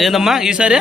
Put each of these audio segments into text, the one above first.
ఏందమ్మా ఈసారి.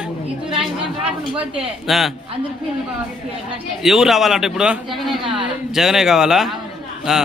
ఎవరు రావాలంట ఇప్పుడు? జగనే కావాలా? ఆ.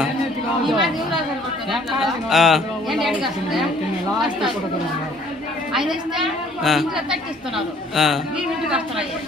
ఆ.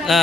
ఆయన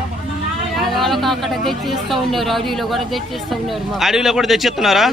అక్కడ తెచ్చిస్తూ ఉన్నారు అడవిలో కూడా తెచ్చిస్తూ ఉన్నారు మాకు. అడవిలో కూడా తెచ్చిస్తున్నారా?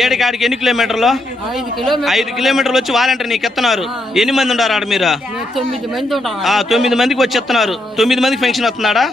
ఏడికి ఆడికి ఎన్ని కిలోమీటర్లు? ఐదు కిలోమీటర్ ఐదు కిలోమీటర్లు వచ్చి వాలంటీర్ నీకు ఎత్తున్నారు. ఎన్ని మంది ఉన్నారు ఆడ మీరు? మేము తొమ్మిది మంది మందికి వచ్చి ఎత్తున్నారు. తొమ్మిది మందికి పెన్షన్ వస్తున్నాడా.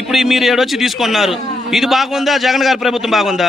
ఇప్పుడు మీరు ఏడొచ్చి తీసుకుంటున్నారు. ఇది బాగుందా? జగన్ గారి ప్రభుత్వం బాగుందా?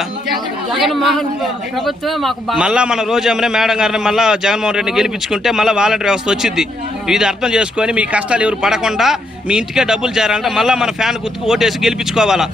మళ్ళా మన రోజమ్మనే మేడం గారిని మళ్ళా జగన్మోహన్ రెడ్డిని గెలిపించుకుంటే మళ్ళీ వాలంటీర్ వ్యవస్థ వచ్చింది ఇది అర్థం చేసుకొని మీ కష్టాలు ఎవరు పడకుండా మీ ఇంటికే డబ్బులు చేరాలంటే మళ్ళా మన ఫ్యాన్ గుర్తుకు ఓటేసి గెలిపించుకోవాలా.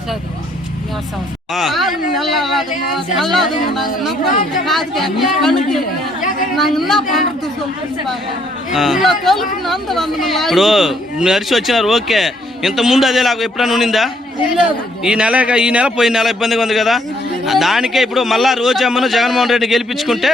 ఇప్పుడు నడిచి వచ్చినారు ఓకే. ఇంత ముందు అదే లాగా ఎప్పుడైనా ఉండిందా ఈ నెల ఈ నెల పోయిన నెల ఇబ్బందిగా ఉంది కదా? దానికే ఇప్పుడు మళ్ళా రోజమ్మను జగన్మోహన్ రెడ్డి గెలిపించుకుంటే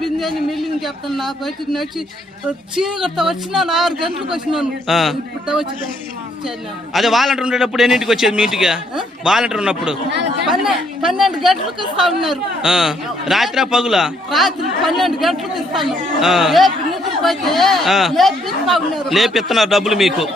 బిందెని మిల్లింగ్ నడిచి చీకటితో ఆరు గంటలకు వచ్చినాను. అదే వాలంటీర్ ఉండేటప్పుడు ఎన్నింటికి వచ్చేది మీ ఇంటికి? వాలంటీర్ ఉన్నప్పుడు? పన్నె పన్నెండు గంటలకు ఇస్తా ఉన్నారు. ఆ. రాత్రా పగులా? రాత్రి పన్నెండు గంటలకు ఇస్తాను. లేపిస్తున్నారు డబ్బులు మీకు.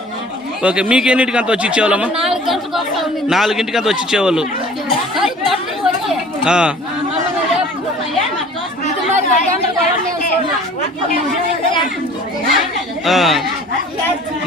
ఓకే మీకు ఎన్నింటికి అంత వచ్చి ఇచ్చేవాళ్ళమ్మా నాలుగు గంటలకు వస్తా ఉంది నాలుగింటికి అంత వచ్చి ఇచ్చేవాళ్ళు.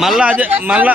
మళ్ళా అదే మళ్ళా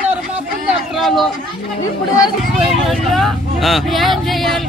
చేయాలి?